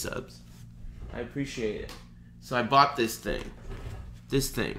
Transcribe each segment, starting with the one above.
subs. I appreciate it. So I bought this thing. This thing.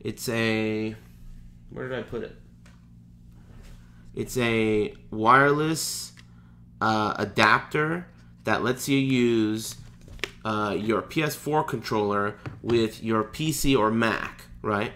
It's a. Where did I put it? It's a wireless uh, adapter that lets you use uh, your PS4 controller with your PC or Mac, right?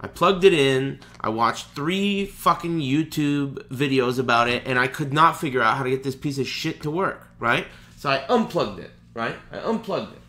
I plugged it in. I watched three fucking YouTube videos about it, and I could not figure out how to get this piece of shit to work, right? So I unplugged it, right? I unplugged it.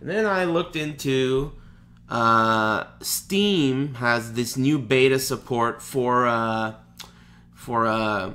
And then I looked into uh, Steam has this new beta support for uh, for uh,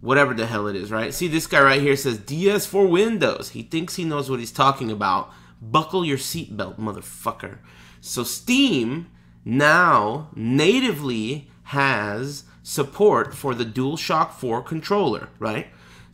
whatever the hell it is, right? See, this guy right here says DS4Windows. He thinks he knows what he's talking about. Buckle your seatbelt, motherfucker. So Steam now natively has support for the DualShock 4 controller, right?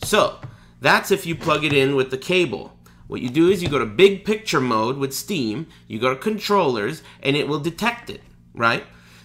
So that's if you plug it in with the cable. What you do is you go to big picture mode with Steam, you go to controllers, and it will detect it, right?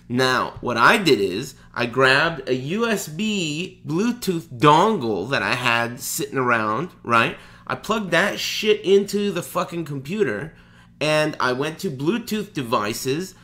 Now, what I did is I grabbed a USB Bluetooth dongle that I had sitting around, right? I plugged that shit into the fucking computer and I went to Bluetooth devices,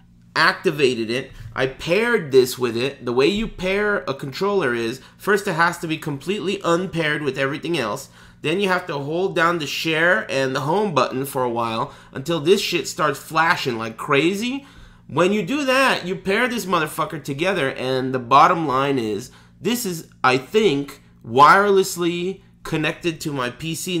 activated it. I paired this with it. The way you pair a controller is first it has to be completely unpaired with everything else. Then you have to hold down the share and the home button for a while until this shit starts flashing like crazy. When you do that, you pair this motherfucker together, and the bottom line is this is, I think, wirelessly connected to my PC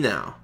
now.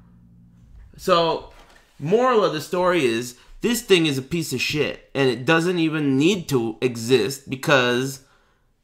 So, moral of the story is this thing is a piece of shit, and it doesn't even need to exist because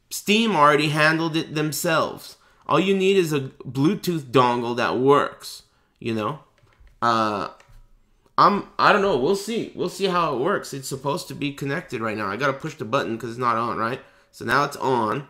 Steam already handled it themselves. All you need is a Bluetooth dongle that works, you know? Uh, I'm I don't know. We'll see. We'll see how it works. It's supposed to be connected right now. I gotta push the button because it's not on, right? So now it's on.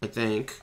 I think.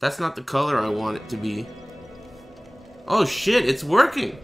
That's not the color I want it to be. Oh shit, it's working.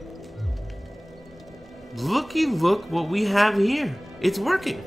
Looky look what we have here. It's working.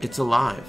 It's alive.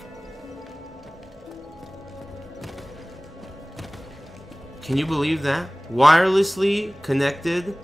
Can you believe that? Wirelessly connected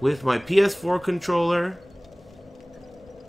with my PS4 controller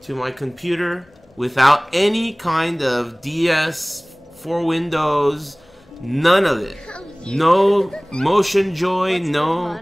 to my computer without any kind of DS for Windows, none of it. No MotionJoy, no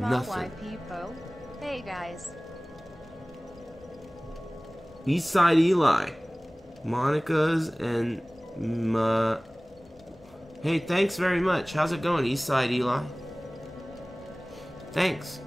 nothing. Hey guys. Eastside Eli, Monica's and my Hey, thanks very much. How's it going, Eastside Eli? Thanks.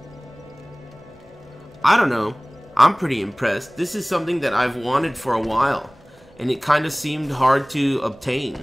I don't know. I'm pretty impressed. This is something that I've wanted for a while, and it kind of seemed hard to obtain.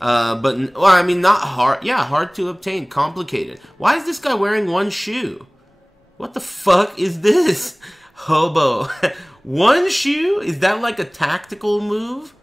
Uh, but, well, I mean, not hard. Yeah, hard to obtain. Complicated. Why is this guy wearing one shoe? What the fuck is this? Hobo. one shoe? Is that like a tactical move?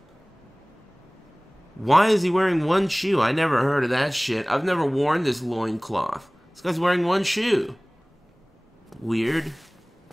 Why is he wearing one shoe? I never heard of that shit. I've never worn this loincloth. This guy's wearing one shoe. Weird.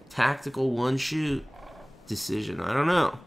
Tactical one shoe decision. I don't know.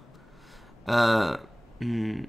Uh, hmm.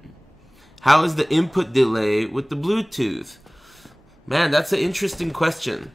How is the input delay with the Bluetooth? Man, that's an interesting question.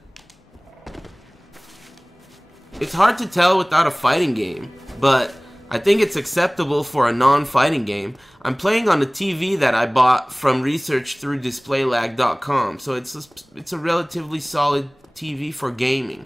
It's hard to tell without a fighting game, but I think it's acceptable for a non-fighting game. I'm playing on a TV that I bought from research through DisplayLag.com, so it's a, it's a relatively solid TV for gaming.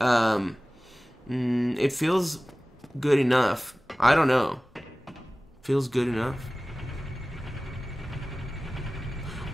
Um, mm, it feels good enough. I don't know. Feels good enough.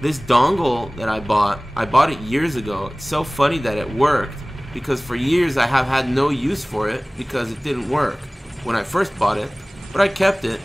This dongle that I bought, I bought it years ago. It's so funny that it worked because for years I have had no use for it because it didn't work when I first bought it, but I kept it.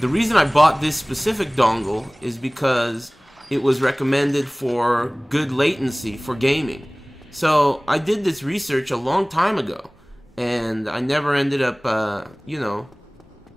The reason I bought this specific dongle is because it was recommended for good latency for gaming. So I did this research a long time ago, and I never ended up, uh, you know,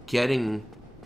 getting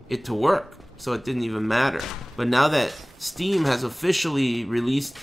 it to work. So it didn't even matter. But now that Steam has officially released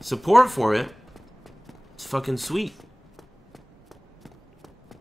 support for it, it's fucking sweet.